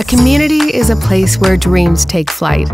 A community is a place where dreams take flight,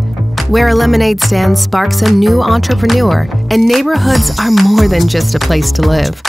where a lemonade stand sparks a new entrepreneur, and neighborhoods are more than just a place to live.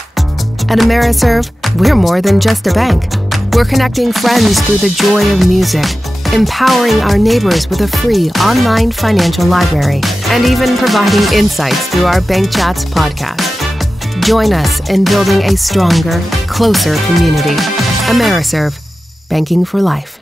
At AmeriServ, we're more than just a bank. We're connecting friends through the joy of music, empowering our neighbors with a free online financial library, and even providing insights through our Bank Chats podcast. Join us in building a stronger, closer community. AmeriServ, banking for life.